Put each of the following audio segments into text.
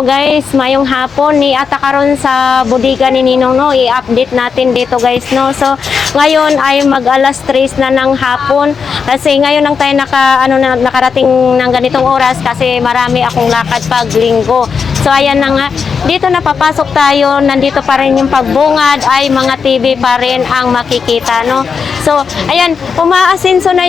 Guys, mayong hapon ni ata karon sa bodega ni Ninong no, i-update natin dito guys no. So ngayon ay mag alas 3 na ng hapon kasi ngayon lang tayo naka ano na nakarating ng ganitong oras kasi marami akong lakad pag linggo. So ayan na nga, dito na papasok tayo, nandito pa rin yung pagbungad ay mga TV pa rin ang makikita no. So ayan, umaasinso na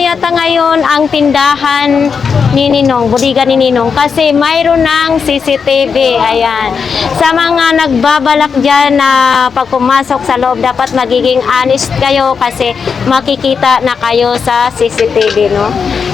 yata ngayon ang tindahan ni Ninong, bodega ni Ninong kasi mayroon ng CCTV. Ayan. Sa mga nagbabalak dyan na pag pumasok sa loob, dapat magiging honest kayo kasi makikita na kayo sa CCTV, no?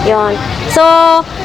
Yon. So,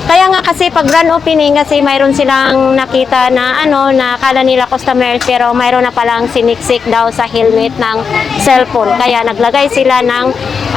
kaya nga kasi pag grand opening kasi mayroon silang nakita na ano, na kala nila customer pero mayroon na palang siniksik daw sa helmet ng cellphone. Kaya naglagay sila ng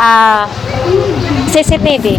ah, CCTV.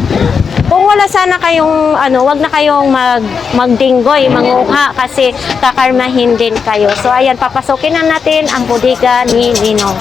Kung wala sana kayong ano, wag na kayong mag magdinggoy, manguha kasi kakarmahin din kayo. So ayan, papasukin na natin ang bodega ni Ninong.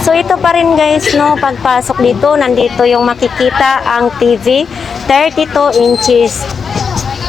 So ito pa rin guys, no, pagpasok dito, nandito yung makikita ang TV, 32 inches.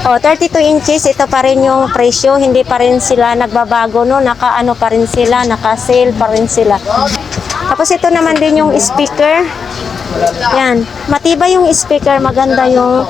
Oh, 32 inches, ito pa rin yung presyo, hindi pa rin sila nagbabago, no, naka-ano pa rin sila, naka-sale pa rin sila. Tapos ito naman din yung speaker. Yan, matibay yung speaker, maganda yung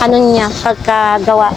ano niya, pagkagawa.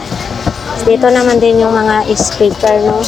Dito naman din yung mga speaker, no.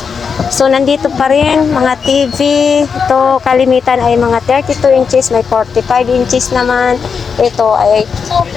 So, nandito pa rin mga TV. Ito, kalimitan ay mga 32 inches, may 45 inches naman. Ito ay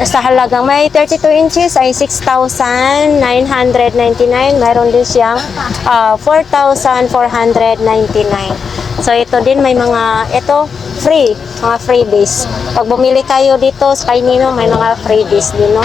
sa halagang may 32 inches ay 6,999. Mayroon din siyang ah, 4,499. So, ito din may mga, ito, free, mga freebies. Pag bumili kayo dito sa kay Nino, may mga freebies din, no?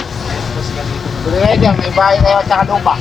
May bahay na yun, tsaka lupa.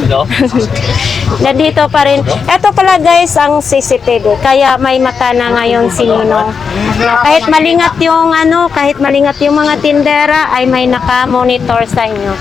Nandito pa rin. Ito pala guys ang CCTV. Kaya may mata na ngayon si Ninong. Kahit malingat yung ano, kahit malingat yung mga tindera ay may naka-monitor sa inyo.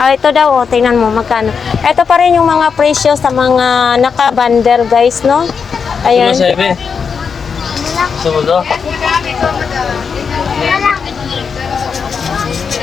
Ah, ito daw, oh, tingnan mo, magkano. Ito pa rin yung mga presyo sa mga naka-bander guys, no? Ayan. Sebe. Sumudo.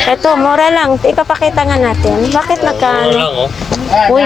Ito, mura lang. Ipapakita nga natin. Bakit Wala nagkano? lang oh. Eh, Uy.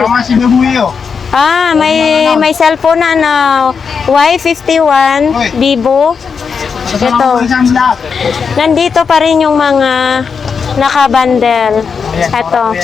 Ah, may may cellphone na na Y51 Vivo. Ito. Nandito pa rin yung mga nakabundle. Ito.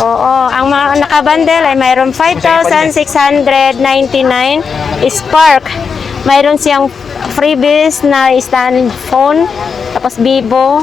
Oo, ang mga nakabundle ay mayroon 5,699 Spark. Mayroon siyang freebies na stand phone. Tapos Vivo.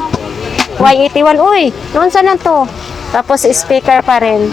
Y81. Uy, noon sana to. Tapos speaker pa rin.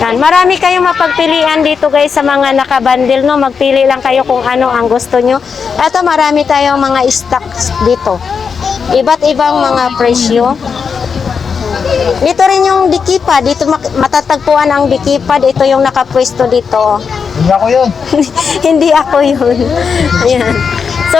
Yan. Marami kayong mapagpilian dito guys sa mga nakabundle no. Magpili lang kayo kung ano ang gusto nyo. Ito marami tayong mga stocks dito. Iba't ibang mga presyo. Dito rin yung dikipa. Dito matatagpuan ang dikipa. Ito yung nakapwesto dito. Hindi ako yun. Hindi ako yun. Ayan. So,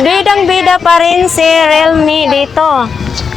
bidang-bida pa rin si Realme dito.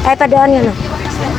Ay, pa doon yun.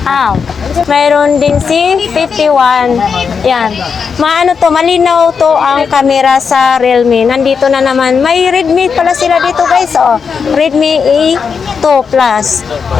Ah, mayroon din si 51. Yan. Maano to, malinaw to ang camera sa Realme. Nandito na naman. May Redmi pala sila dito guys. Oh. Redmi A2 Plus.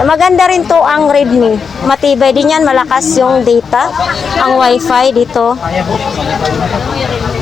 Maganda rin to ang Redmi. Matibay din yan. Malakas yung data. Ang wifi dito.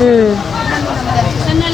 Hmm.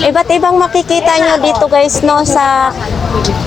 Iba't ibang makikita nyo dito guys no sa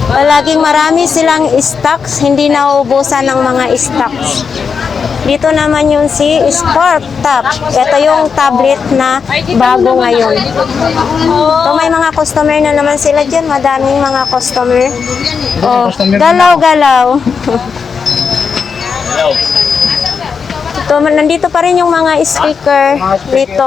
palaging marami silang stocks, hindi nauubusan ng mga stocks. Dito naman yung si Spark Top. Ito yung tablet na bago ngayon. So may mga customer na naman sila dyan. Madaming mga customer. Oh, galaw-galaw. Ito, nandito pa rin yung mga speaker dito.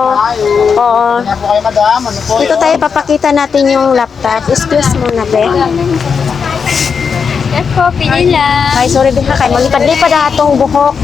Oo. Ano po Dito tayo papakita natin yung laptop. Excuse mo na, be. Yes po, pili lang. Ay, sorry, be. Kay malipad-lipad ang atong buhok.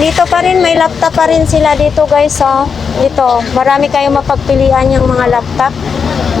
Dito pa rin, may laptop pa rin sila dito, guys. Oh. Dito, marami kayong mapagpilian yung mga laptop.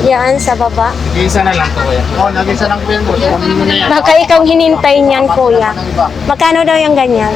Yan, sa baba. Isa na lang to kuya. Oo, lang yun. boss. Kunin mo na yan. Baka ikaw hinintay niyan, kuya. Magkano daw yung ganyan?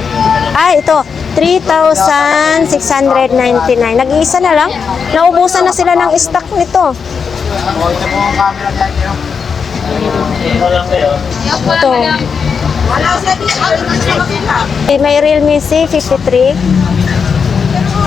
Ah, ito. 3,699. Nag-iisa na lang. Naubusan na sila ng stock nito. Oo, ito po ang camera dyan. lang. Ito. May Realme C53.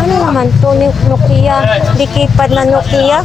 Ano naman to? Nokia. Dikipad na Nokia.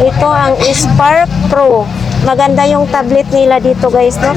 Ito ang Spark Pro. Maganda yung tablet nila dito guys, no?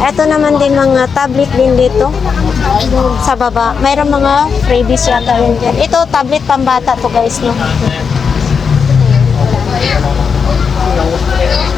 Ito naman din mga tablet din dito. Sa baba. Mayroon mga freebies yata yun dyan. Ito, tablet pambata to guys, no?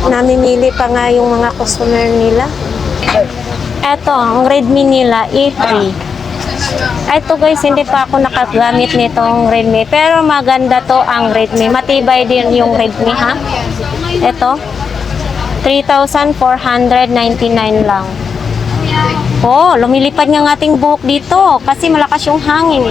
Namimili pa nga yung mga customer nila. Ito, ang Redmi nila, E3. Ito guys, hindi pa ako nakagamit nitong Redmi. Pero maganda to ang Redmi. Matibay din yung Redmi ha. Ito, 3,499 lang. Oh, lumilipad ang ating buhok dito kasi malakas yung hangin.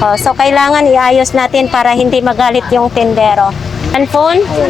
Oh, so kailangan iayos natin para hindi magalit yung tendero. And phone? Oh,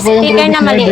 sticker na mali.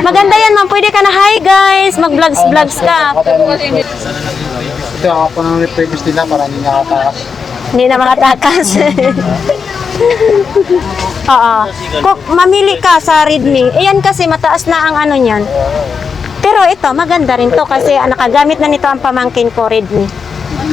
Maganda yan, ma'am. Pwede ka na, hi guys, mag-vlogs-vlogs ka. Ito ako po ng repregus nila para hindi nakatakas. Hindi na makatakas. Oo. Kung mamili ka sa Redmi, ayan kasi mataas na ang ano niyan. Pero ito, maganda rin to kasi ah, nakagamit na nito ang pamangkin ko, Redmi.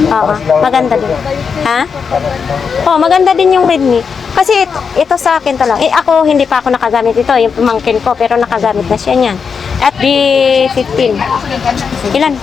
Oo, maganda din. Ha? Oh, maganda din yung Redmi. Kasi ito, ito sa akin talaga. Eh, ako, hindi pa ako nakagamit ito, yung pamangkin ko, pero nakagamit na siya niyan. At B15. Ilan?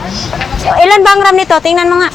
Ilan ba ang RAM nito? Tingnan mo nga.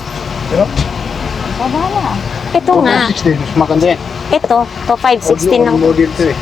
Ito nga. 16, mas maganda yan. Ito, to 516 ng Model to eh.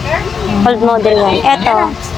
old model yan. Ito,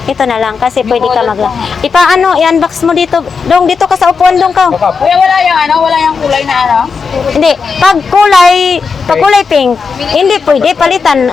ito na lang kasi pwede ka mag Ipa ano, i-unbox mo dito. Dong, dito ka sa upuan dong ka. Kuya, wala yung ano, wala yung kulay na ano? Hindi, pag kulay, pag kulay pink, hindi pwede, palitan.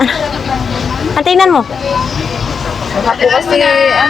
Ang tingnan mo, ano,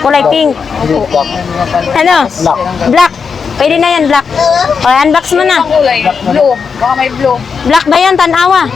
kulay pink. Ano? Black. Pwede na yan, black. O, unbox mo na. ang kulay? Blue. Baka may blue. Black ba yan, tanawa?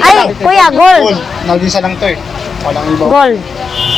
Ay, kuya, gold. Gold. Nag-isa lang to eh. Walang iba. Gold.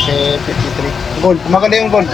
Kasi 53. Gold. Maganda yung gold.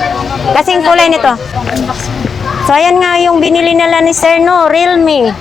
Kasing kulay nito. So, ayan nga yung binili nila ni Sir, no? Realme.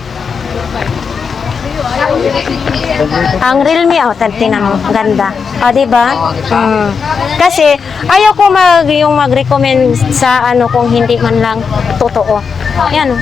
Ang Realme, oh, tingnan mo, ganda. O, di ba? Mm. Kasi, ayaw ko mag, yung mag-recommend sa ano kung hindi man lang totoo. Yan. oh.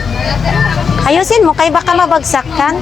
Ayusin mo, kay baka mabagsak kan.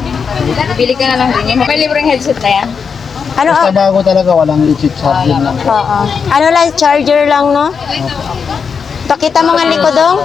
Bili ka na lang din. May libreng headset na yan. Ano, Basta oh, bago talaga, walang legit charging lang. oo. Ano lang, charger lang, no? Pakita mo nga likodong.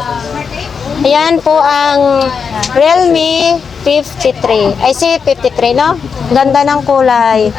Ayan po ang Realme 53. Ay, si 53, no? Ganda ng kulay.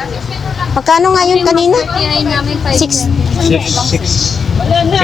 Magkano nga yun kanina? 6 6, 6. 6,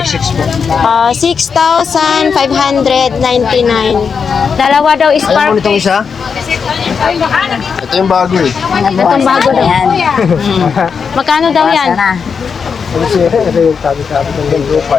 6 po. uh, 6,599. Dalawa daw Ayaw mo spark. nitong isa? Ito yung bago eh. Itong bago daw. Magkano daw yan? Kasi ito yung sabi-sabi ng ganito pa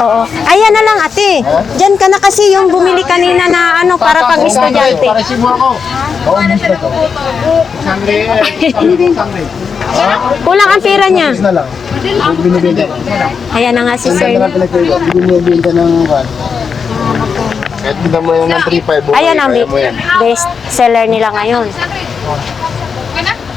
Oo. Ayan na lang ate. Diyan ka na kasi yung bumili kanina na ano para pag estudyante. Para si mo ako. Paubos na to. Sangre. Sangre. Kulang ang pera niya. Na lang. Binibenta. Ayan na nga si sir. Binibenta ng. Kahit kita mo yung ng 3-5 Ayan ang kaya mo yan. best seller nila ngayon.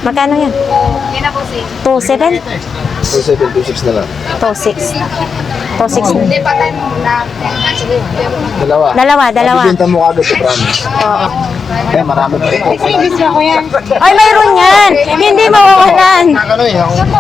Magkano yan? 2,700? 2726 na lang. 2,600. 2,600. Dalawa. Dalawa, dalawa. Bibenta mo agad sa promise. Oo. Kaya marami pa rin. Ay, mayroon yan. Hindi mawawalan. Nakano eh. Ako.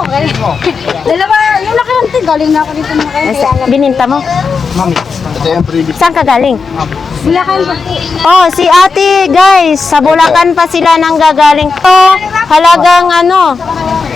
Dalawa, yung nakante, galing na ako dito mga kayo. Bininta mo? Mami. Saan ka galing? Bulacan pa. Oh, si ate, guys. Sa Bulacan pa sila nang gagaling. To, halagang ano,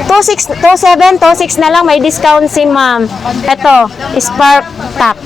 26, 27, 26 na lang. May discount si ma'am. Ito, Spark Top.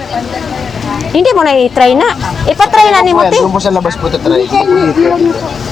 Hindi mo na i-try na. Ipatry na ni ting. doon po sa labas po ito try.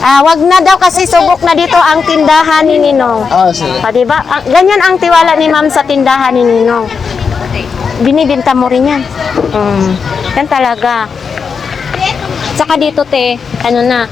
Ah, wag na daw kasi subok na dito ang tindahan ni Ninong. Ah, sige. Ah, di ba? Ah, ganyan ang tiwala ni ma'am sa tindahan ni Ninong. Binibinta mo rin yan. Mm. Yan talaga. Saka dito, te, ano na,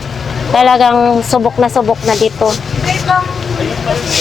talagang subok na subok na dito.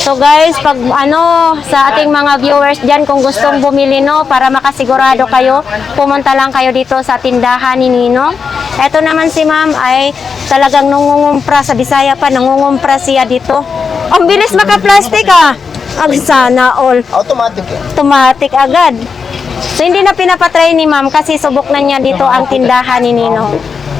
So guys, pag ano sa ating mga viewers diyan kung gustong bumili no para makasigurado kayo, pumunta lang kayo dito sa tindahan ni Nino. Ito naman si Ma'am ay talagang nangungumpra sa Bisaya pa, nangungumpra siya dito. Ang bilis maka-plastic ah. Ang sana all. Automatic eh. Automatic agad. So hindi na pinapatry ni ma'am kasi subok na niya dito ang tindahan ni Ninong.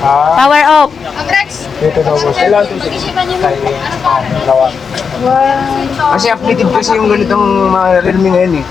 Ah, Power off. Dito daw po. Kailan to Dalawa. Kasi updated kasi yung ganitong mga Realme ngayon eh.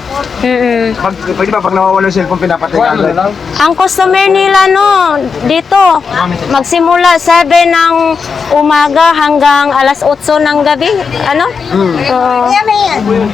Mm-mm. Pag, pwede ba pag nawawala yung cellphone, pinapatay ka agad? Ang customer nila no, dito, magsimula 7 ng umaga hanggang alas 8 ng gabi. Ano? Oo.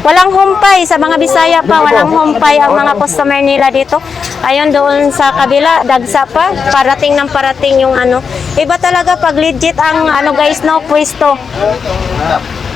walang humpay. Sa mga Bisaya pa, walang humpay ang mga customer nila dito. Ayun doon sa kabila, dagsa pa. Parating ng parating yung ano. Iba talaga pag legit ang ano guys no, pwesto.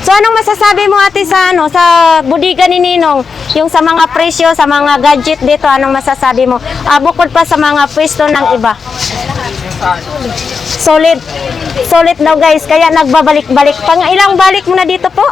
So anong masasabi mo ate sa ano sa budiga ni Ninong? Yung sa mga presyo, sa mga gadget dito, anong masasabi mo? Ah, bukod pa sa mga pwesto ng iba. Solid. Solid daw guys, kaya nagbabalik-balik. Pang ilang balik mo na dito po?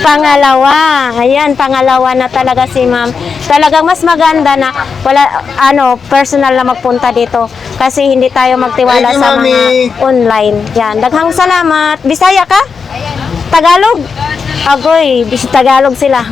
Pangalawa. Ayan, pangalawa na talaga si ma'am. Talagang mas maganda na wala ano, personal na magpunta dito kasi hindi tayo magtiwala Thank you, sa mga Mami. online. Yan, daghang salamat. Bisaya ka? Tagalog? Agoy, bis Tagalog sila.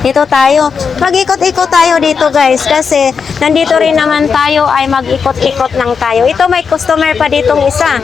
Dito tayo. Mag-ikot-ikot tayo dito guys kasi nandito rin naman tayo ay mag-ikot-ikot lang tayo. Ito may customer pa ditong isa.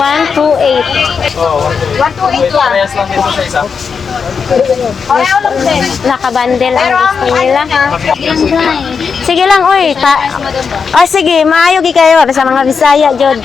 128. 128 lang. Parehas lang dito sa isa. Pareho lang din. Nakabandel ang gusto nila. Sige lang, oy. Ta oh, sige, maayo gi kayo sa mga Bisaya, Jod. 5-1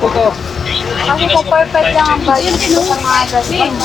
ko to. Kasi po perfect lang ang budget ko sa mga.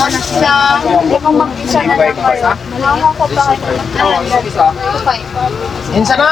Ano sila, hindi ko mag-isa na lang kayo. Malaman ko pa kayo ng Insa na!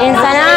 Insa na.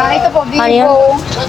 Ah, ito po, Ayun. Vivo.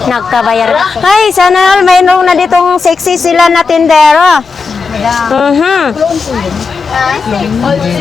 Nagkabayar. Ay, sana all mayroon na ditong sexy sila na tindero. Mhm.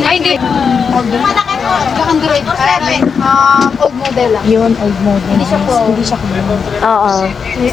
Ay, di. Old Malaki mo. Android 7. Old model lang. Yun, old model. Hindi siya po. Hindi siya po. Oo.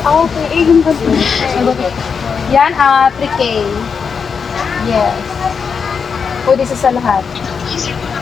Ako po, eh, yung ganito. Yan, ah, 3K. Yes. Pwede sa sa lahat.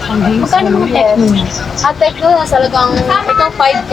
Magkano mga techno? Ah, techno na talagang, ito 5K.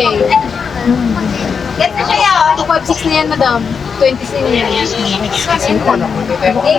Get na siya yun. 256 na yan, madam. 26 na yan.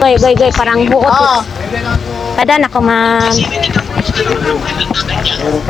Goy, goy, goy, parang buot. Oo. Kada na ko ma...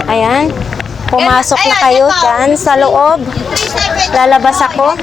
Ayan. Pumasok na kayo dyan sa loob. Lalabas ako.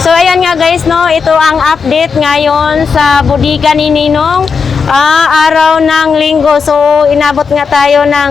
So ayan nga guys no, ito ang update ngayon sa bodega ni Ninong. Ah, araw ng linggo. So inabot nga tayo ng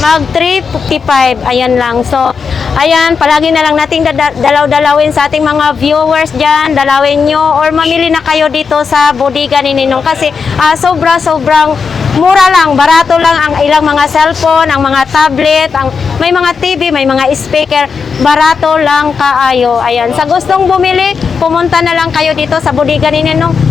mag 355. Ayan lang. So ayan, palagi na lang nating dalaw-dalawin sa ating mga viewers diyan. Dalawin nyo or mamili na kayo dito sa bodega ni Ninong kasi ah, sobra-sobrang mura lang, barato lang ang ilang mga cellphone, ang mga tablet, ang may mga TV, may mga speaker, barato lang kaayo. Ayan, sa gustong bumili, pumunta na lang kayo dito sa bodega ni Ninong.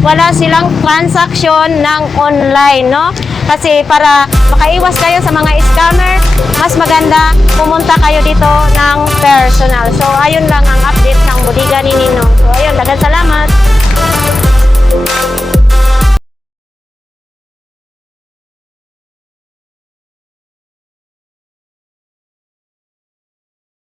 Wala silang transaction ng online, no? Kasi para makaiwas kayo sa mga scammer, mas maganda pumunta kayo dito ng personal. So, ayun lang ang update ng bodega ni Ninong. So, ayun, dagan salamat.